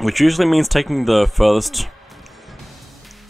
Which usually means taking the furthest,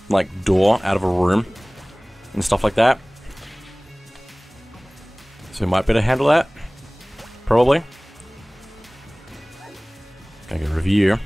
like, door out of a room and stuff like that. So we might be to handle that. Probably. Gonna get review.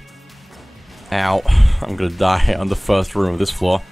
Ow. I'm gonna die on the first room of this floor.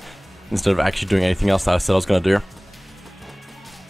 Instead of actually doing anything else that I said I was gonna do.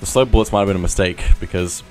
The slow bullets might have been a mistake, because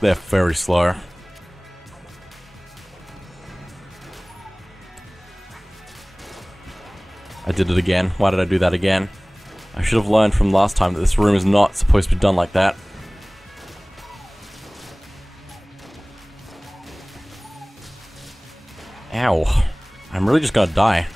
they're very slow. I did it again. Why did I do that again? I should have learned from last time that this room is not supposed to be done like that. Ow. I'm really just gonna die.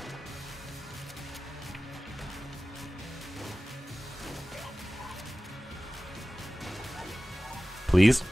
Please?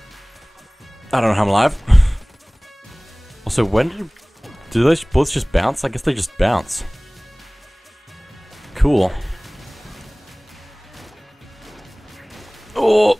I don't know how I'm alive. also, when did... Do those bullets just bounce? I guess they just bounce. Cool. Oh!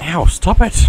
Ow, stop it!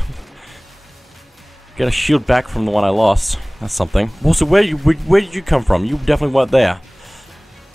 Get a shield back from the one I lost. That's something. Also, where, you, where, where did you come from? You definitely weren't there.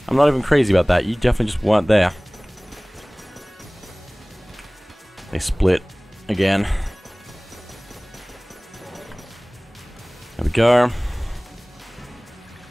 I'm not even crazy about that. You definitely just weren't there. They split again. There we go.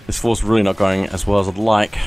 This floor's really not going as well as I'd like.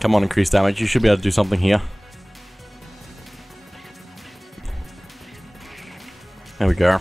Come on, increase damage. You should be able to do something here. There we go.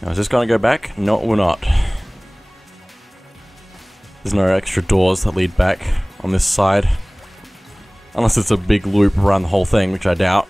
Now, is this going to go back? No, we're not. There's no extra doors that lead back on this side. Unless it's a big loop around the whole thing, which I doubt.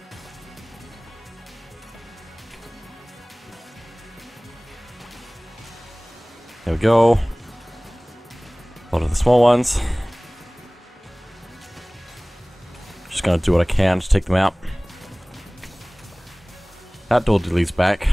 There we go. A lot of the small ones. Just gonna do what I can to take them out. That door leads back.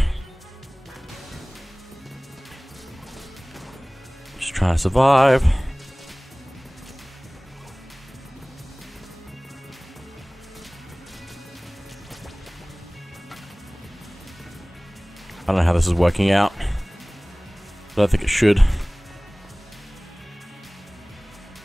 Just trying to survive. I don't know how this is working out. But I think it should.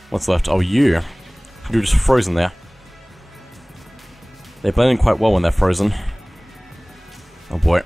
What's left? Oh, you. You're just frozen there. They blend in quite well when they're frozen. Oh boy.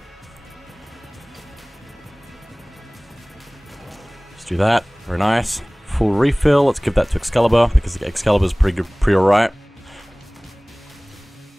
Let's do that. Very nice. Full refill. Let's give that to Excalibur, because Excalibur's pretty good, pretty alright.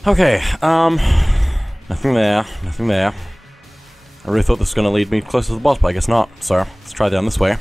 Okay, um... Nothing there. Nothing there. I really thought this was going to lead me closer to the boss, but I guess not. So, let's try down this way.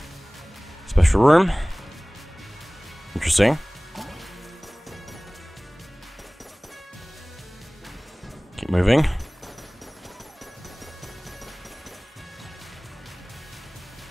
Special room. Interesting. Keep moving.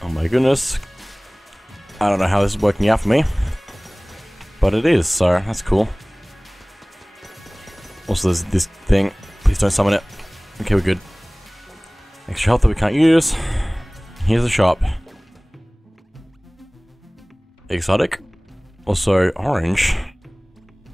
Oh my goodness. I don't know how this is working out for me. But it is, so that's cool. Also, there's this thing. Please don't summon it. Okay, we're good. Extra health that we can't use. Here's a shop. Exotic. Also, orange.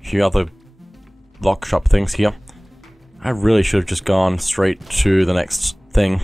A few other lock shop things here. I really should have just gone straight to the next thing.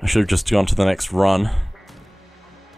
I should have just gone to the next run.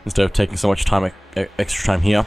Instead of taking so much time, extra time here.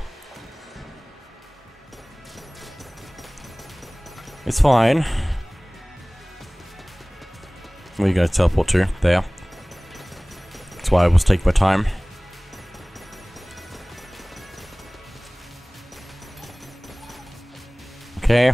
It's fine. Are you to teleport to? There. That's why I was taking my time. Okay.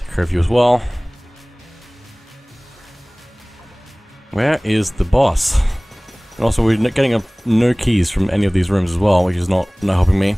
Take care of you as well. Where is the boss? And also, we're getting a, no keys from any of these rooms as well, which is not, not helping me.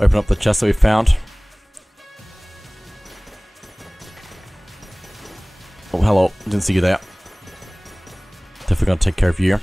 Open up the chest that we found. Didn't see you there. Definitely gonna take care of you.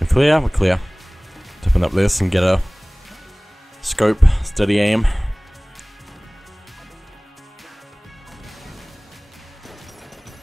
We're clear? We're clear. Open up this and get a scope, steady aim.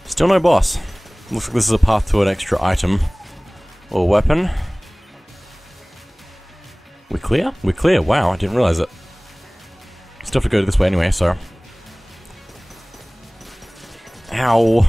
Still Still no boss. Looks like this is a path to an extra item. Or weapon. We're clear? We're clear. Wow, I didn't realize it. Still have to go this way anyway, so... Ow.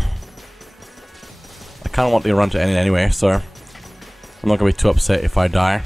I kind of want the run to end anyway, so... I'm not going to be too upset if I die.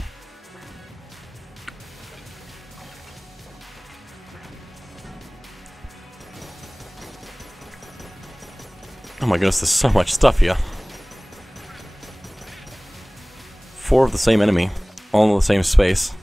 Oh my goodness, there's so much stuff here. Four of the same enemy, all in the same space.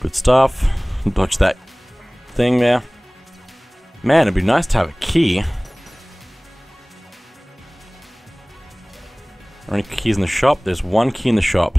Good stuff. Dodge that thing there. Man, it'd be nice to have a key. Are any keys in the shop? There's one key in the shop.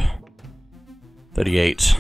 38.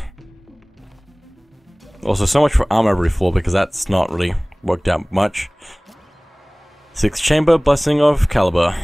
Also, so much for armor floor because that's not really worked out much. Sixth chamber, blessing of Kaliber.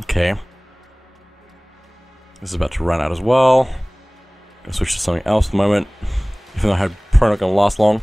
Okay. This is about to run out as well. Gonna switch to something else at the moment. Even though I had probably not gonna last long.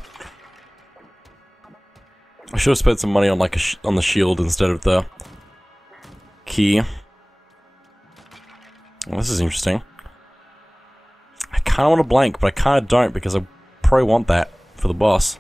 I should have spent some money on like a on the shield instead of the key. Well, this is interesting. I kind of want to blank, but I kind of don't because I probably want that for the boss.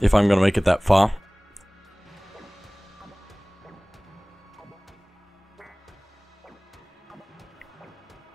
If I'm going to make it that far.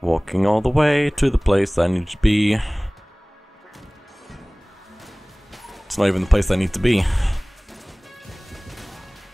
Walking all the way to the place I need to be. It's not even the place I need to be.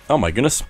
Oh my goodness.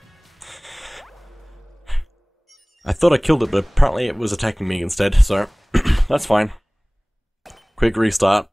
I thought I killed it, but apparently it was attacking me instead, so that's fine. Quick restart.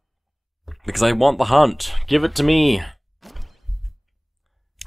Because I want the hunt. Give it to me.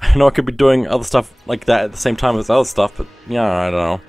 I know I could be doing other stuff like that at the same time as other stuff, but yeah, I don't know.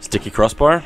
Sticky Crossbow.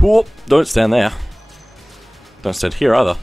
Whoop! Don't stand there. Don't stand here either.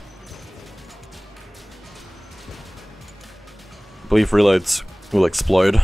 I believe reloads will explode.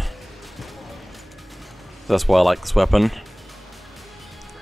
That's why I like this weapon.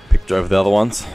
Picked over the other ones.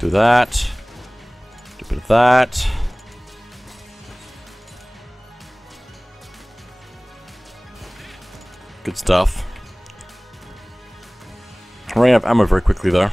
Do that. Do a bit of that. Good stuff. Running out of ammo very quickly though.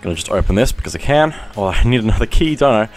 Gonna just open this because I can. Well, I need another key, don't I?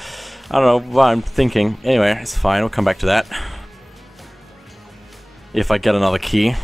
I don't know what I'm thinking. Anyway, it's fine. We'll come back to that. If I get another key.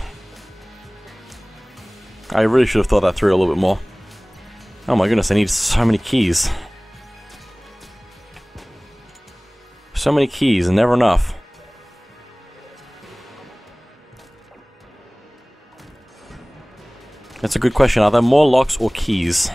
I really should have thought that through a little bit more. Oh my goodness, I need so many keys. So many keys and never enough. That's a good question. Are there more locks or keys?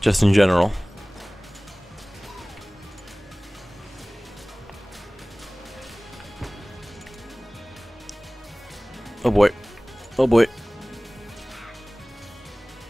Just in general. Oh boy. Oh boy.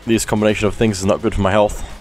This combination of things is not good for my health.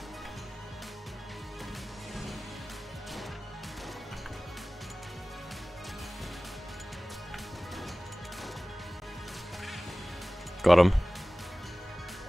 Got him.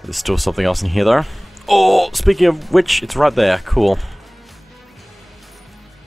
There's still something else in here though. Oh, speaking of which, it's right there. Cool.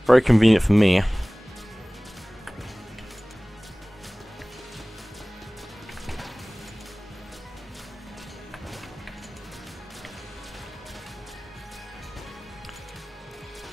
Very convenient for me.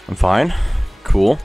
I'm fine. Cool.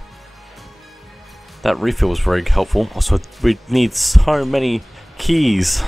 That refill was very helpful. Also, we need so many keys.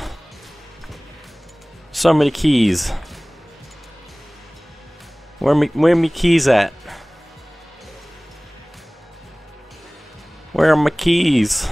So many keys. Where me where me keys at? Where are my keys?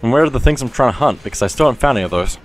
And where are the things I'm trying to hunt? Because I still haven't found any of those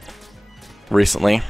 recently.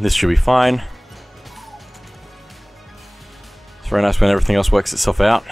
This should be fine. It's very nice when everything else works itself out.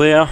Clear.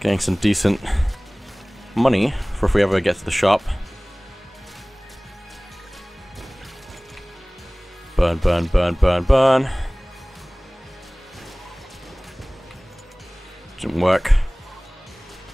Getting some decent money for if we ever get to the shop. Burn, burn, burn, burn, burn. Didn't work.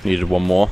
Needed one more.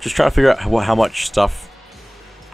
Just trying to figure out how, how much stuff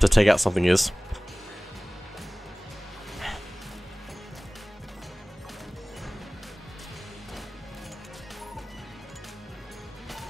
to take out something is.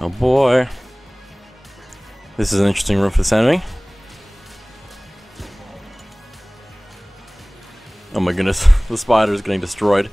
Oh boy. This is an interesting room for this enemy. Oh my goodness, the spider is getting destroyed.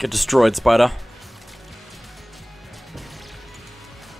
Get destroyed, spider.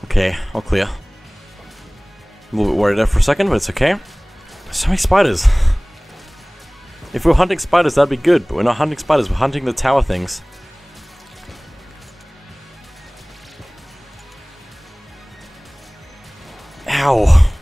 Okay, all clear. A little bit worried there for a second, but it's okay. So many spiders. If we are hunting spiders, that'd be good, but we're not hunting spiders, we're hunting the tower things. Ow!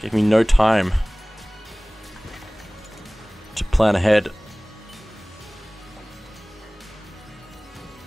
Gave me no time to plan ahead.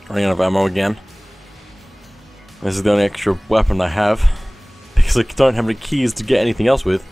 Running out of ammo again. This is the only extra weapon I have. Because I don't have any keys to get anything else with.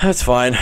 That's fine.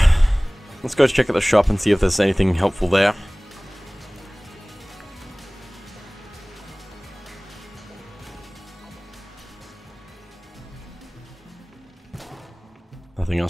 Let's go check out the shop and see if there's anything helpful there.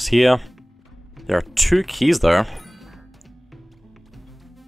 Here. There are two keys though.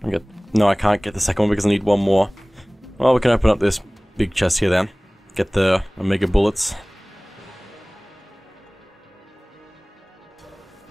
I get no, I can't get the second one because I need one more. Well, we can open up this big chest here then. Get the Omega bullets.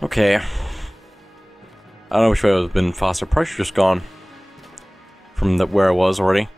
Okay. I don't know which way would have been faster. Probably just gone from the, where I was already.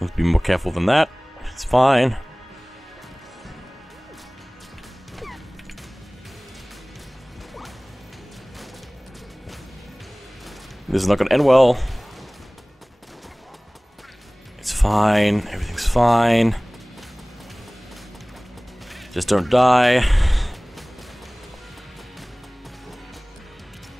Let's be more careful than that. It's fine. This is not gonna end well. It's fine. Everything's fine. Just don't die.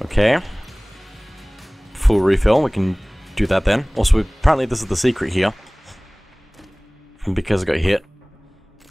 Okay. Full refill. We can do that then. Also, apparently this is the secret here. Because I got hit.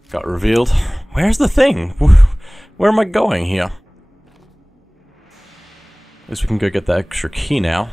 Got revealed. Where's the thing? Where am I going here? At least we can go get that extra key now.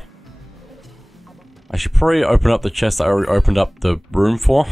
I should probably open up the chest I already opened up the room for.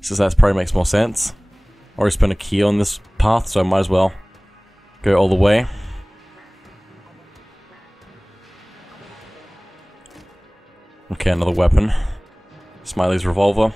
Since that probably makes more sense. I already spent a key on this path, so I might as well go all the way. Okay, another weapon. Smiley's revolver.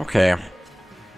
Okay.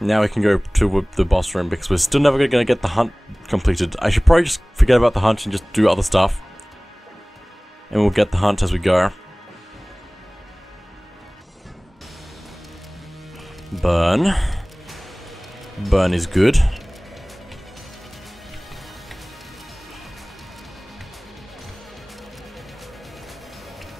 Now we can go to the boss room because we're still never going to get the hunt completed. I should probably just forget about the hunt and just do other stuff. And we'll get the hunt as we go. Burn. Burn is good.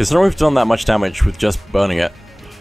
Considering we've done that much damage with just burning it,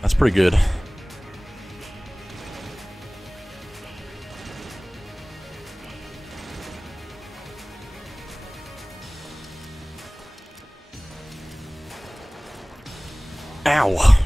that's pretty good. Ow!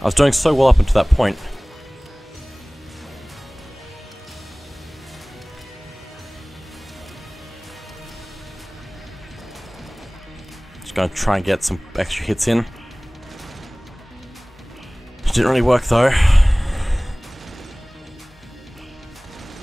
I was doing so well up until that point. Just gonna try and get some extra hits in. Didn't really work though.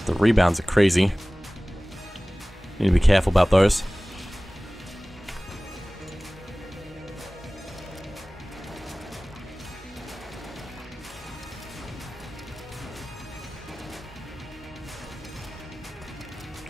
The rebounds are crazy. Need to be careful about those.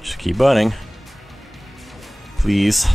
Just keep burning. Please.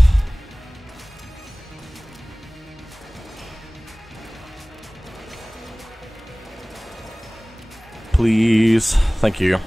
Please. Thank you.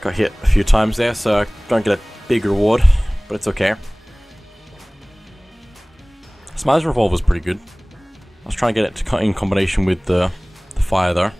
Got hit a few times there, so I don't get a big reward, but it's okay. Smile's revolver's pretty good. I was trying to get it to in combination with the, the fire though.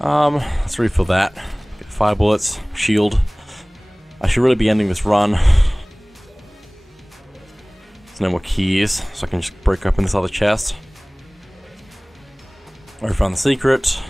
Um, let's refill that. Get fire bullets, shield. I should really be ending this run. There's no more keys, so I can just break open this other chest. I found the secret.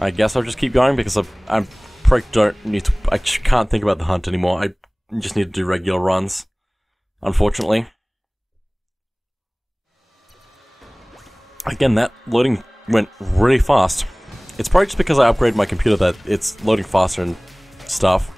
I guess I'll just keep going because I, I don't need to. I can't think about the hunt anymore. I just need to do regular runs, unfortunately. Again, that loading went really fast. It's probably just because I upgraded my computer that it's loading faster and stuff.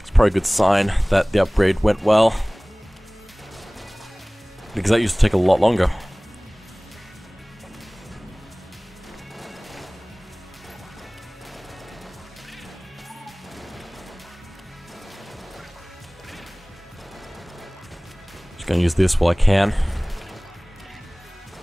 It's probably a good sign that the upgrade went well. Because that used to take a lot longer. Just gonna use this while I can.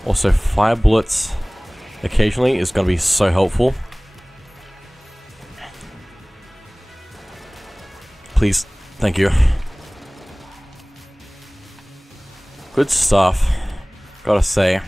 Also, fire bullets occasionally is gonna be so helpful. Please, thank you. Good stuff, gotta say.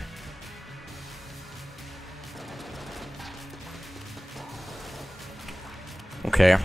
Okay.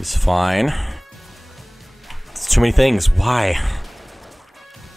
It's fine. Too many things. Why?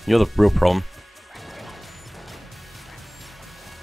You're the real problem.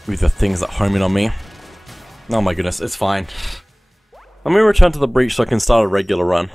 With the things that home in on me. Oh my goodness, it's fine. Let me return to the breach so I can start a regular run.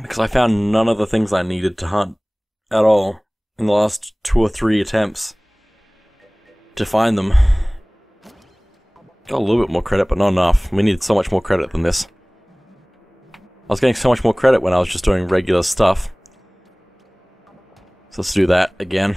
Because I found none of the things I needed to hunt at all in the last two or three attempts to find them. Got a little bit more credit, but not enough. We needed so much more credit than this. I was getting so much more credit when I was just doing regular stuff. So let's do that again.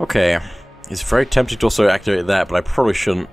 Okay. It's very tempting to also activate that, but I probably shouldn't.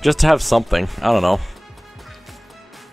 Just to have something. I don't know.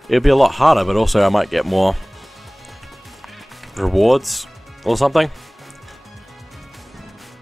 It'd be a lot harder, but also I might get more rewards or something.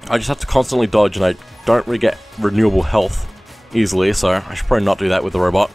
I just have to constantly dodge and I don't really get renewable health easily, so I should probably not do that with the robot.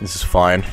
This is fine.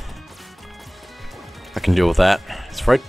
I can deal with that. It's very...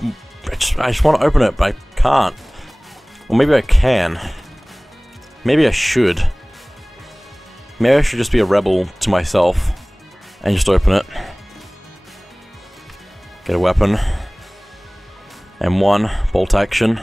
I just, I just want to open it, but I can't. Well, maybe I can. Maybe I should. Maybe I should just be a rebel to myself and just open it. Get a weapon. M1, bolt action.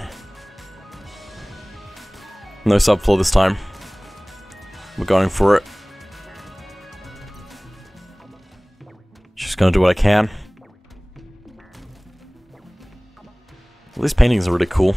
No subfloor this time. We're going for it. Just gonna do what I can. Well, these paintings are really cool.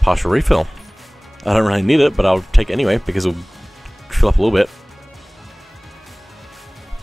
Partial refill. I don't really need it, but I'll take it anyway because it'll fill up a little bit.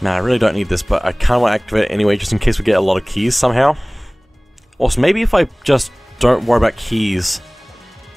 Man, I really don't need this, but I kind of want to activate it anyway just in case we get a lot of keys somehow. Also, maybe if I just don't worry about keys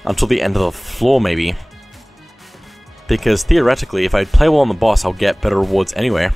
until the end of the floor, maybe. Because theoretically, if I play well on the boss, I'll get better rewards anyway.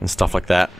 And stuff like that.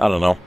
I don't know.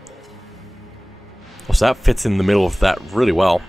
So that fits in the middle of that really well.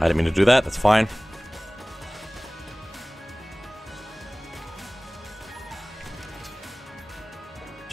I didn't mean to do that, that's fine.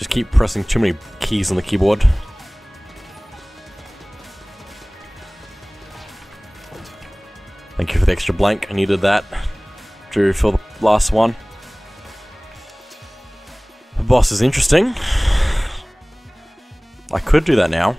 Keep pressing too many keys on the keyboard. Thank you for the extra blank, I needed that Drew for the last one. The boss is interesting. I could do that now.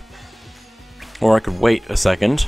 Or I could wait a second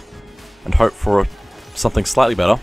and hope for something slightly better.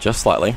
Just slightly.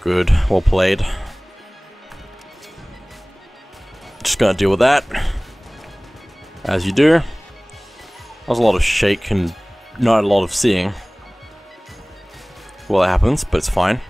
Good, well played. just gonna deal with that. As you do. Was a lot of shake and not a lot of seeing. Well, it happens, but it's fine.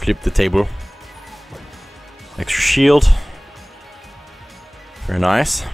Flip the table. Extra shield. Very nice. Now,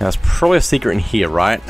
there's probably a secret in here, right?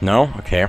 No? Okay.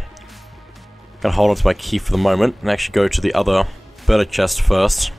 Gonna hold on to my key for the moment and actually go to the other better chest first.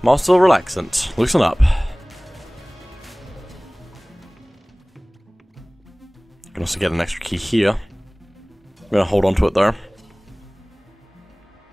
Muscle relaxant. Loosen up. Can also get an extra key here. I'm gonna hold on to it though.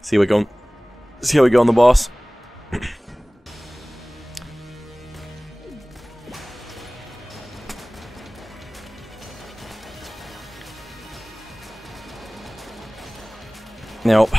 See we're go. See how we go on the boss. Nope.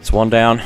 It's one down.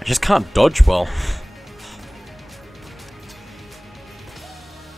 I just can't dodge well.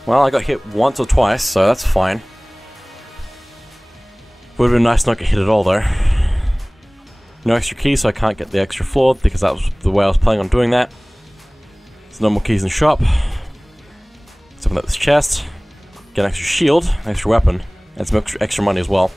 Well, I got hit once or twice, so that's fine. Would have been nice not get hit at all, though. No extra keys, so I can't get the extra floor, because that was the way I was planning on doing that. There's no more keys in the shop. Let's open up this chest. Get an extra shield, an extra weapon, and some extra, extra money as well.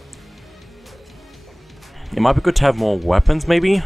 It might be good to have more weapons, maybe?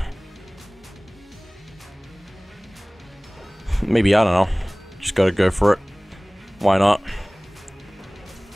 Maybe, I don't know. Just gotta go for it. Why not?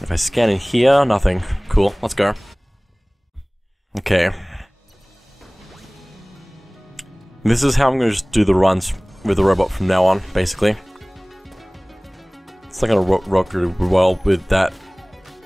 If I scan in here, nothing. Cool, let's go. Okay. This is how I'm gonna just do the runs with the robot from now on, basically. It's not gonna ro rock really well with that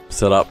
setup.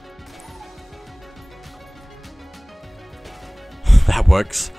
that works.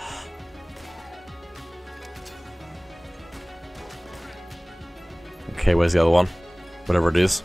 Okay, where's the other one? Whatever it is.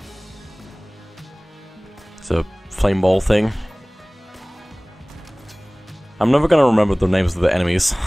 It's a flame ball thing. I'm never gonna remember the names of the enemies.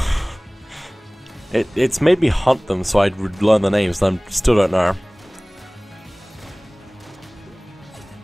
It, it's made me hunt them so I'd learn the names, I still don't know.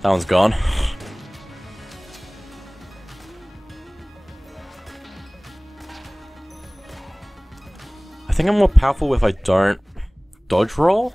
That one's gone. I think I'm more powerful if I don't dodge roll?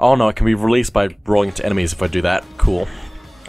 Oh no, it can be released by rolling into enemies if I do that. Cool.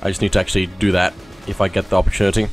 I just need to actually do that if I get the opportunity.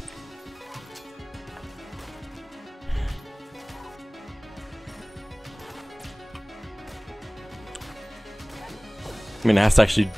I mean, it has to actually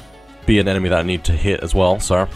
be an enemy that I need to hit as well, so...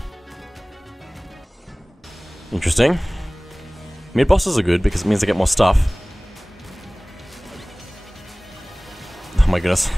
Interesting. Mid bosses are good because it means I get more stuff. Oh my goodness.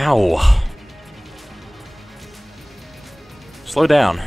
Ow. Slow down.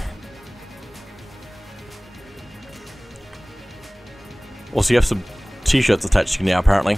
Also, you have some t-shirts attached to you now, apparently.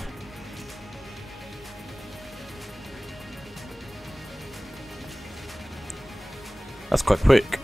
That's quite quick.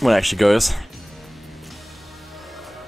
When it actually goes.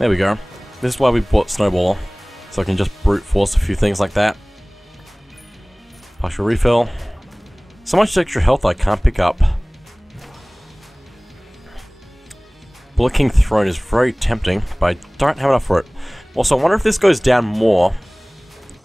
There we go. This is why we bought Snowball. So I can just brute force a few things like that. Partial refill. So much extra health I can't pick up. Bullet King Throne is very tempting, but I don't have enough for it. Also, I wonder if this goes down more.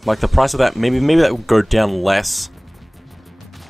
Like, the price of that, maybe maybe that would go down less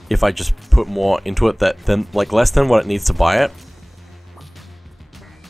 if I just put more into it, that then like, less than what it needs to buy it.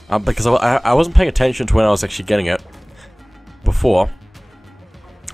Um, because I, I wasn't paying attention to when I was actually getting it before.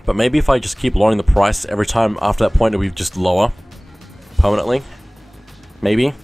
But maybe if I just keep lowering the price every time after that point, be just lower permanently. Maybe.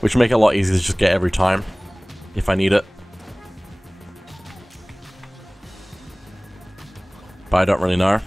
Which make it a lot easier to just get every time, if I need it. But I don't really know.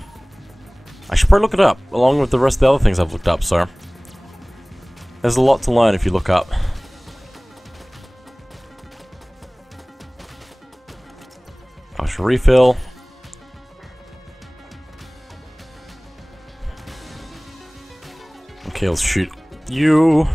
I should probably look it up, along with the rest of the other things I've looked up, so... There's a lot to learn if you look up. I should refill. Kale's shoot you.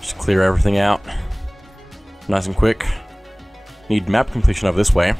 Just clear everything out. Nice and quick. Need map completion over this way.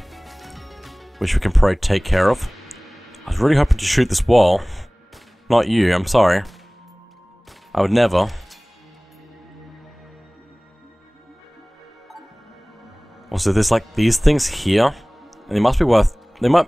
Which we can probably take care of. I was really hoping to shoot this wall. Not you, I'm sorry. I would never. Also, there's like these things here. And they must be worth... They might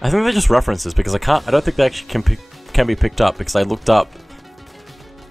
I think they're just references because I can't... I don't think they actually can, pick, can be picked up because I looked up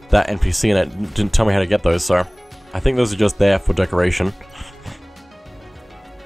that NPC and it didn't tell me how to get those, so... I think those are just there for decoration.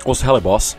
Also, hello boss.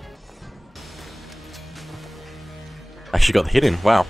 Actually got the hit in, wow.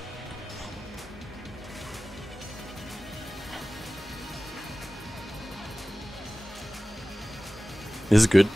This is good.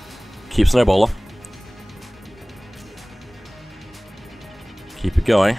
Keep Snowballer. Keep it going.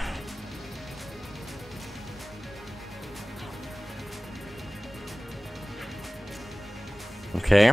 Okay.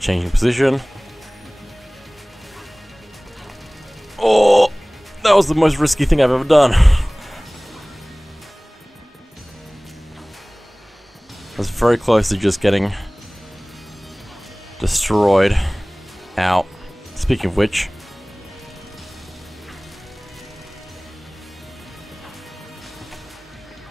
Changing position. Oh! That was the most risky thing I've ever done. I was very close to just getting destroyed. Out. Speaking of which.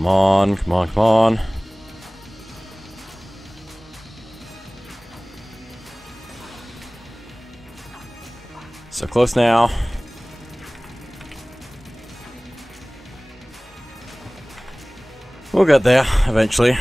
Come on, come on, come on. So close now. We'll get there, eventually.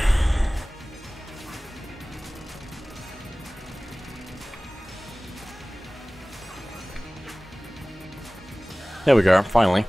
There we go, finally.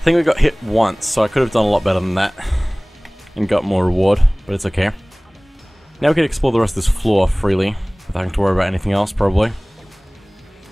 I think we got hit once, so I could have done a lot better than that. And got more reward, but it's okay. Now we can explore the rest of this floor freely, without having to worry about anything else, probably.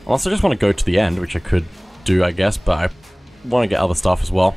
Unless I just want to go to the end, which I could do, I guess, but I want to get other stuff as well.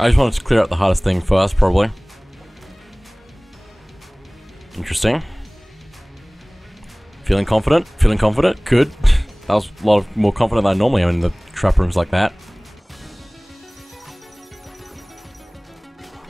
I just wanted to clear out the hardest thing first, probably. Interesting. Feeling confident? Feeling confident? Good. That was a lot of, more confident than I normally am in the trap rooms like that.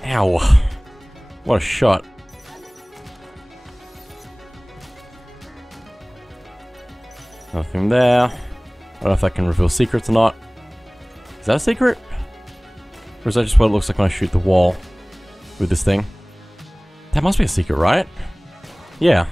Ow. What a shot. Nothing there. I don't know if that can reveal secrets or not. Is that a secret? Or is that just what it looks like when I shoot the wall with this thing? That must be a secret, right? Yeah.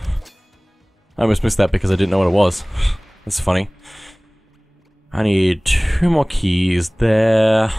I almost missed that because I didn't know what it was. That's funny. I need two more keys there.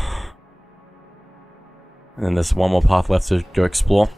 And then there's one more path left to go explore.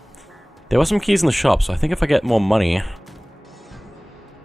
There were some keys in the shop, so I think if I get more money,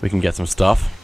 we can get some stuff.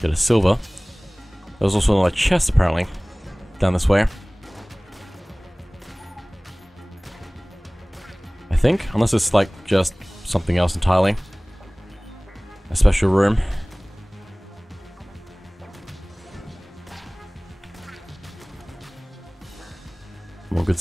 Get a silver. There's also another chest, apparently, down this way. I think, unless it's like just something else entirely. A special room.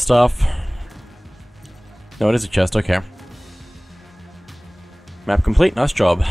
Stuff. No, it is a chest, okay. Map complete, nice job.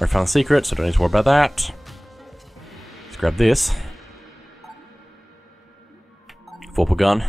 I found a secret, so don't need to worry about that Let's grab this. Vorpal gun.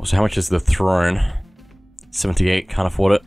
Also, how much is the throne? 78, can't afford it.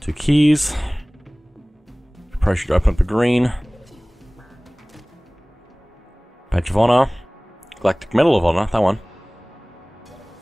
Two keys. Should open up the green. Badge of Honor. Galactic Medal of Honor, that one.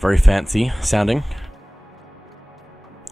Very fancy sounding.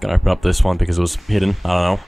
Gonna open up this one because it was hidden. I don't know.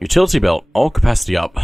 Utility belt. All capacity up.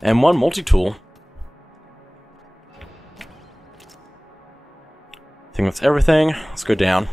And one multi-tool. I think that's everything. Let's go down.